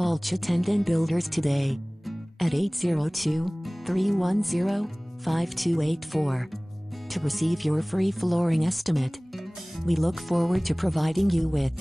Call Chittenden Builders today at 802-310-5284 to receive your free flooring estimate. We look forward to providing you with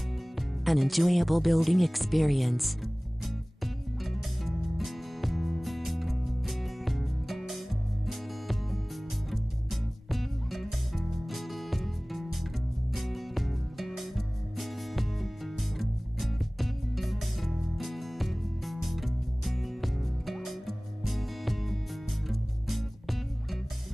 an enjoyable building experience.